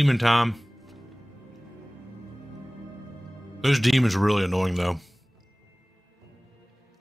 Demon time. Those demons are really annoying though.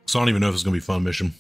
So I don't even know if it's gonna be a fun mission.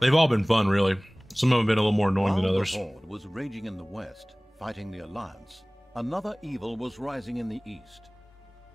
They've all been fun, really. Some of them have been a little more annoying While than others. The Horde was raging in the west, fighting the Alliance. Another evil was rising in the east.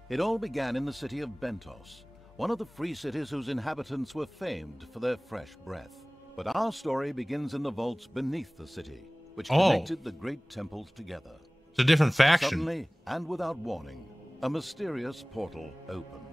It all began in the city of Bentos, one of the free cities whose inhabitants were famed for their fresh breath. But our story begins in the vaults beneath the city, which Oh. connected the great temples together. It's a different faction. Suddenly, and without warning, a mysterious portal opened.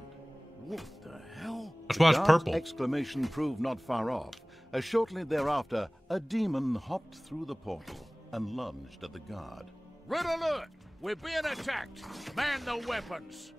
What the hell? That's why it's purple. exclamation proved not far off, as shortly thereafter, a demon hopped through the portal and lunged at the guard. Red alert! We're being attacked! Man the weapons!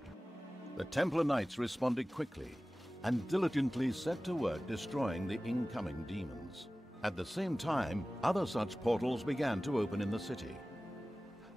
The Templar Knights responded quickly and diligently set to work destroying the incoming demons. At the same time, other such portals began to open in the city.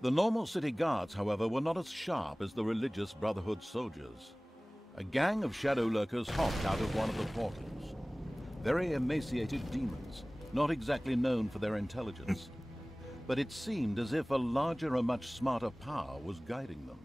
The normal city guards, however, were not as sharp as the religious Brotherhood soldiers. A gang of shadow lurkers hopped out of one of the portals. Very emaciated demons, not exactly known for their intelligence. but it seemed as if a larger and much smarter power was guiding them.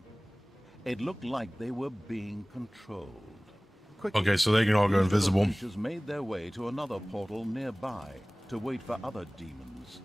It looked like they were being controlled. Quickly, Okay, so they can all go invisible. made their way to another portal nearby to wait for other demons.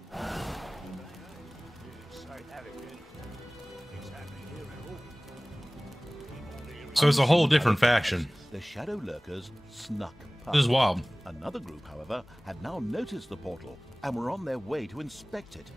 So it's a whole different faction. The shadow lurkers snuck past. This is wild. Another group, however, had now noticed the portal and were on their way to inspect it.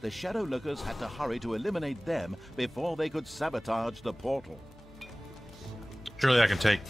The shadow lurkers had to hurry to eliminate them before they could sabotage the portal. Surely I can take.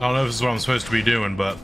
I don't know if this is what I'm supposed to be doing, but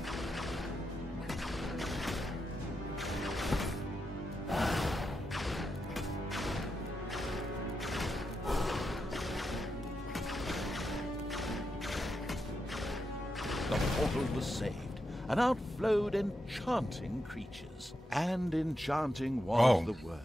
The portal was saved, and out flowed enchanting creatures. And enchanting was Oh. the word.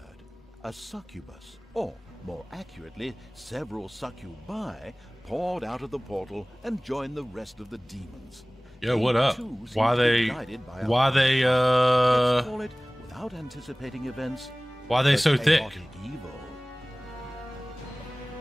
A succubus, or more accurately, several succubi, poured out of the portal and joined the rest of the demons. yeah, what up? Why they? guided by a Why they? Uh, call it, without anticipating events, why they so thick? Evil.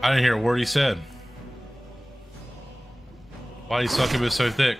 I didn't hear a word he said. Why these succubus so thick?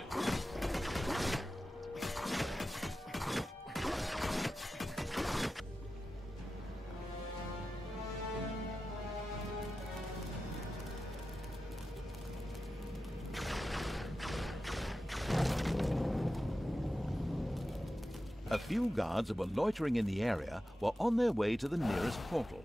Guards that were loitering in the area were on their way to the nearest portal.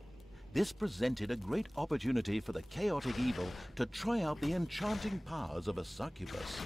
This presented a great opportunity for the chaotic evil to try out the enchanting powers of a succubus.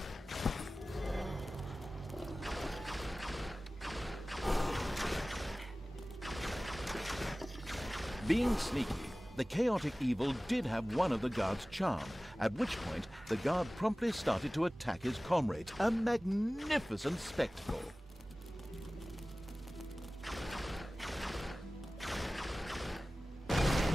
Being sneaky, the chaotic evil did have one of the guards charmed, at which point the guard promptly started to attack his comrades. A magnificent spectacle.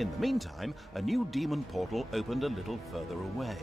In the meantime, a new demon portal opened a little further away.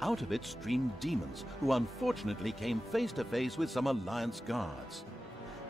Out of it streamed demons, who unfortunately came face to face with some Alliance guards.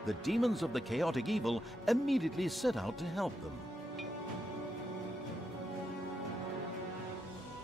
The demons of the chaotic evil immediately set out to help them.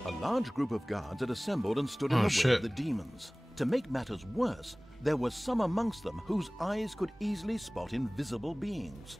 A large group of guards had assembled and stood in Oh, the way of the demons. To make matters worse, there were some amongst them whose eyes could easily spot invisible beings.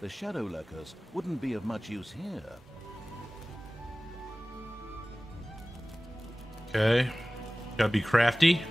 The Shadow Lurkers wouldn't be of much use here. Okay. Gotta be crafty.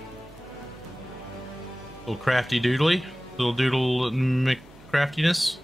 Little crafty doodly. Little doodle craftiness.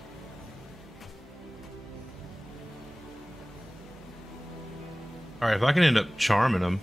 Alright, if I can end up charming them.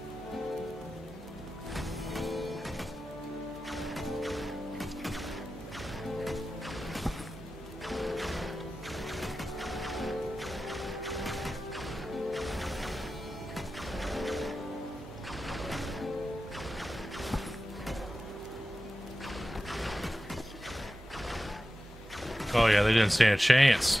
Yeah, they didn't stand a chance.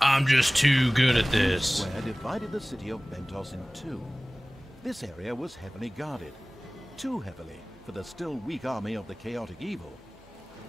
I'm just too good at this. Square divided the city of Bentos in two. This area was heavily guarded. Too heavily for the still weak army of the chaotic evil.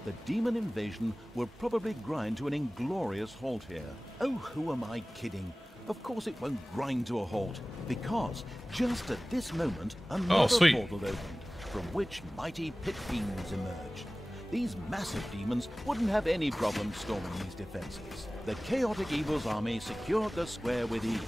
The demon invasion will probably grind to an inglorious halt here. Oh, who am I kidding? Of course it won't grind to a halt, because just at this moment oh, another sweet. portal opened, from which mighty pit fiends emerged. These massive demons wouldn't have any problem storming these defenses. The chaotic evil's army secured the square with ease.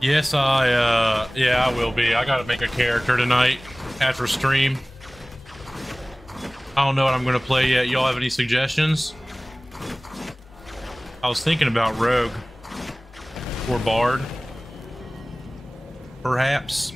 Yes, I, uh, yeah, I will be. I gotta make a character tonight after stream. I don't know what I'm gonna play yet. Y'all have any suggestions? I was thinking about Rogue. Or Bard. Perhaps.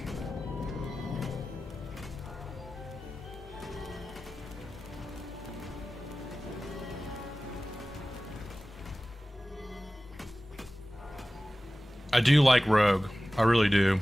I do like Rogue. I really do.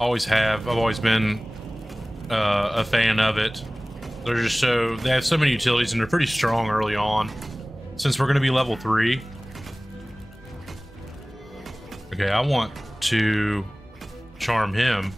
Always have. I've always been uh, a fan of it. They're just so they have so many utilities and they're pretty strong early on. Since we're going to be level three. Okay, I want to charm him.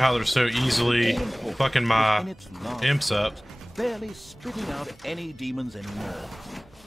How they're so easily fucking my In its large imps up. barely spitting out any demons anymore.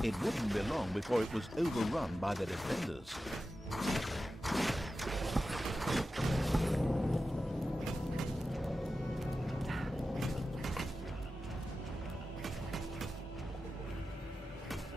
It wouldn't be long before it was overrun by the defenders.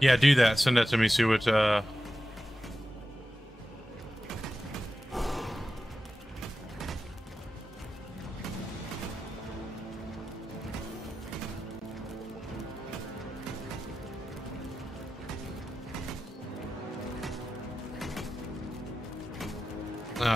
Yeah, do that. Send that to me. See what. Uh...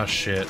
Oh shit.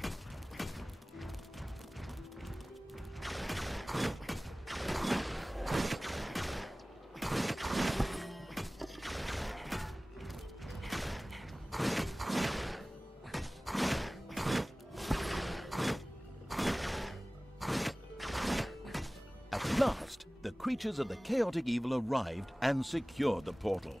Creatures of the chaotic evil arrived and secured the portal.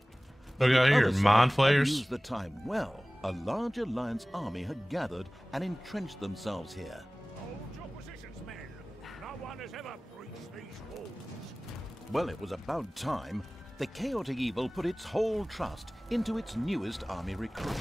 Look out here, mind. Used the time well. A large alliance army had gathered and entrenched themselves here. Hold your positions, men. No one has ever breached these walls. Well, it was about time. The chaotic evil put its whole trust into its newest army recruit.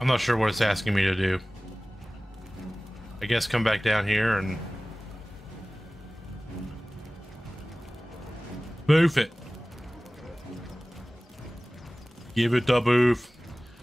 I'm not sure what it's asking me to do. I guess come back down here and move it. Give it the boof.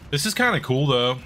This is kind of cool though,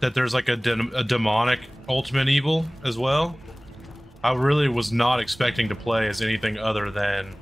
that there's like a, de- a demonic ultimate evil as well. I really was not expecting to play as anything other than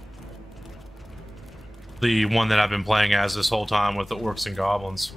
the one that I've been playing as this whole time with the orcs and goblins.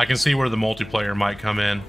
I can see where the multiplayer might come in.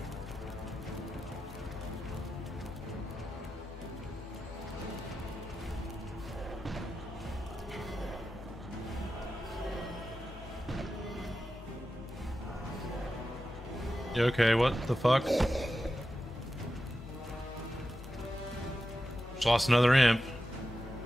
Okay, what the fuck? Just lost another imp.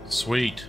Sweet.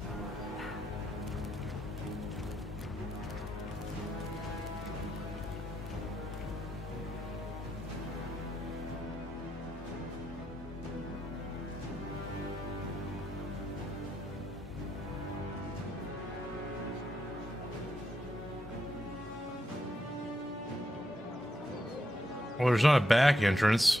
Well, there's not a back entrance.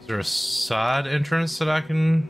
Is there a side entrance that I can...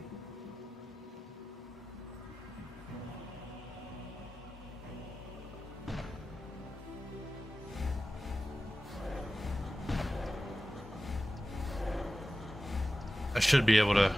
I should be able to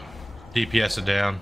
DPS it down.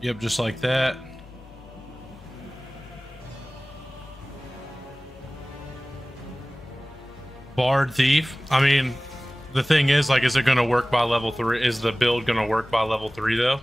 Yep, just like that. Bard Thief. I mean, the thing is, like, is it to work by level three? Is the build to work by level three, though?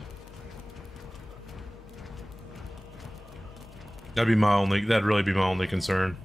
That'd be my only, that'd really be my only concern.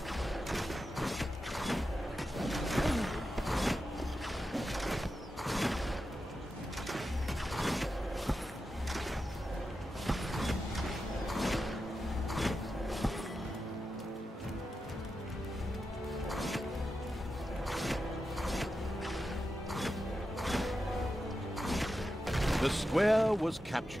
Square was captured.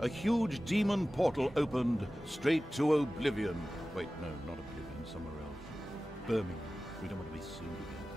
A huge demon portal opened straight to Oblivion. Wait, no, not Oblivion, somewhere else. Birmingham. We don't want to be sued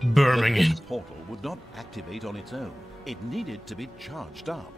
again. Birmingham. The portal would not activate on its own. It needed to be charged up.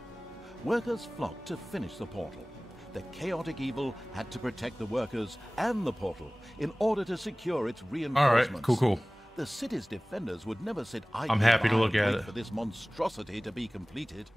Workers flocked to finish the portal. The chaotic evil had to protect the workers and the portal in order to secure its All reinforcements. right, cool, cool. The city's defenders would never sit idle. I'm happy to look at it. for this monstrosity to be completed.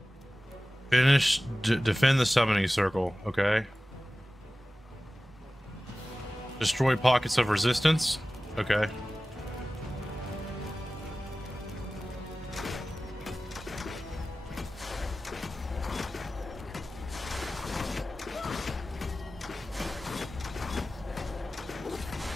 Finish, defend the summoning circle, okay. Destroy pockets of resistance, okay.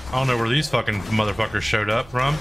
I don't know where these fucking motherfuckers showed up from.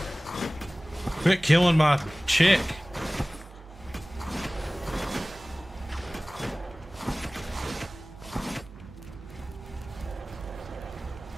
Quit killing my chick.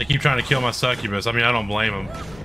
They keep trying to kill my succubus. I mean, I don't blame them.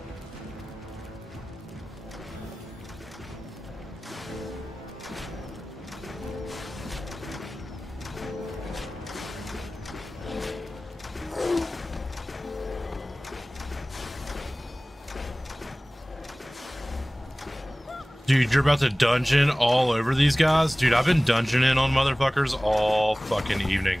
Dude, you're about to dungeon all over these guys? Dude, I've been dungeoning on motherfuckers all fucking evening.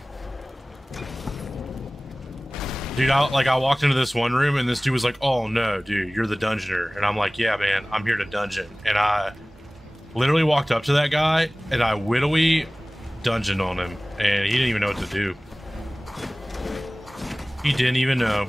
Dude, I, like, I walked into this one room and this dude was like, oh no, dude, you're the dungeoner. And I'm like, yeah, man, I'm here to dungeon. And I literally walked up to that guy and I widowy dungeoned on him. And he didn't even know what to do. He didn't even know.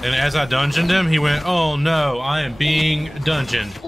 And as I dungeoned him, he went, oh no, I am being dungeoned.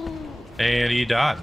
And he died.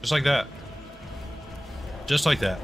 Just like that. Just like that.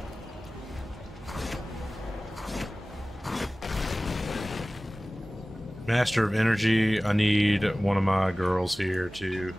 Master of Energy. I need one of my girls here to...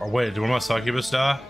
Or wait, did one of my succubus die?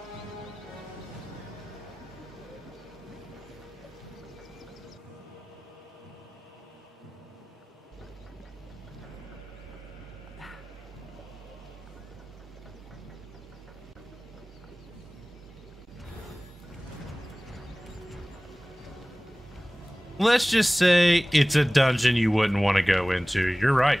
Let's just say it's a dungeon you wouldn't want to go into. You're right.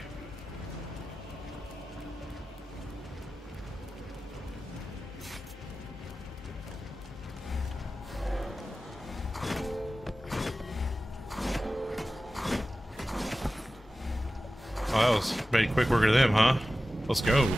Oh, that was pretty quick work of them, huh? Let's go.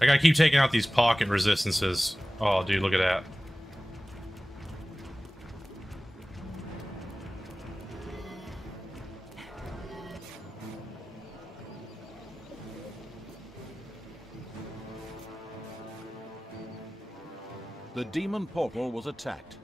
I gotta keep taking out these pocket resistances. Oh, dude, look at that. The demon portal was attacked.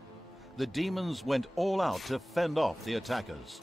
The demons went all out to fend off the attackers.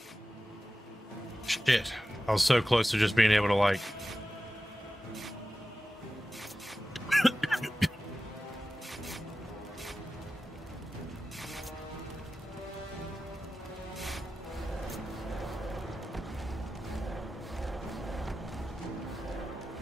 Shit. I was so close to just being able to, like...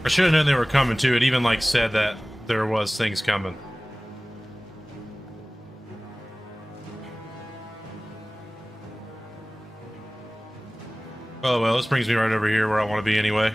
I should have known they were coming too. It even, like, said that there was things coming. This brings me right over here where I want to be anyway.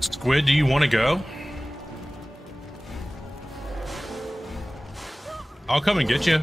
Squid, do you want to go? I'll come and get you.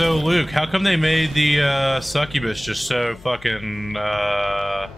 So Luke, how come they made the uh, succubus just so fucking? Uh...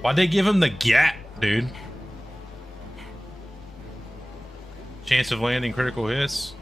Why'd they give him the gat, dude? Chance of landing critical hits.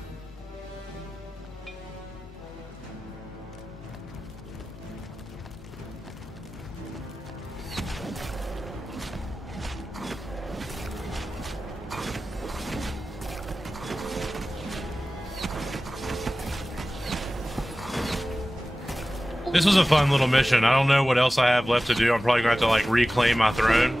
This was a fun little mission. I don't know what else I have left to do. I'm probably going to have to like reclaim my throne.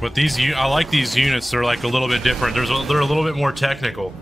But these, I like these units. They're like a little bit different. There's, a, they're a little bit more technical.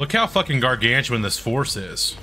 Look how fucking gargantuan this force is.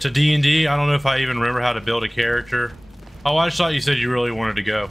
To D&D, I don't know if I even remember how to build a character. Oh, I just thought you said you really wanted to go.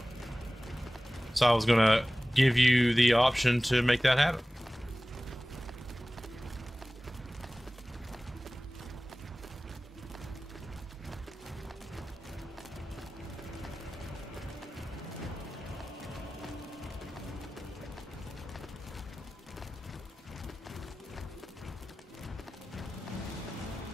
So I was gonna give you the option to make that happen.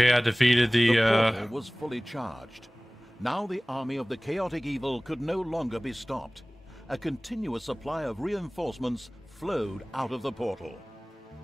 Okay, I defeated the, The uh, portal was fully charged. Now the army of the chaotic evil could no longer be stopped. A continuous supply of reinforcements flowed out of the portal.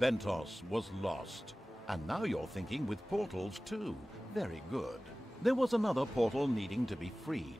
Ventos was lost. And now you're thinking with portals too. Very good. There was another portal needing to be freed.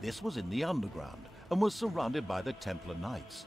This was in the underground and was surrounded by the Templar Knights.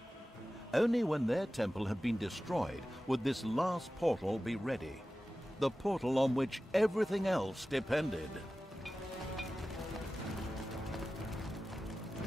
Only when their temple had been destroyed would this last portal be ready. The portal on which everything else depended.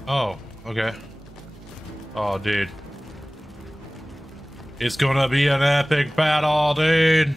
Oh, okay. Oh, dude. It's gonna be an epic battle, dude.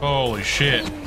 Holy shit.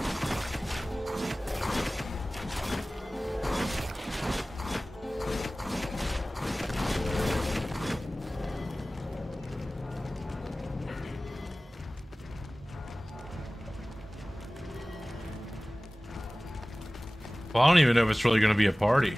Don't even know if it's really going to be a party.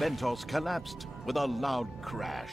Ventos collapsed with a loud crash.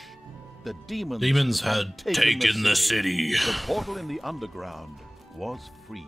The demons, Demons had taken the city. The portal in the underground was freed.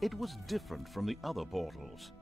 It was different from the other portals.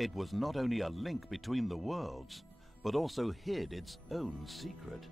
It was not only a link between the worlds, but also hid its own secret.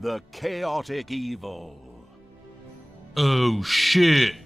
The chaotic evil. Oh shit.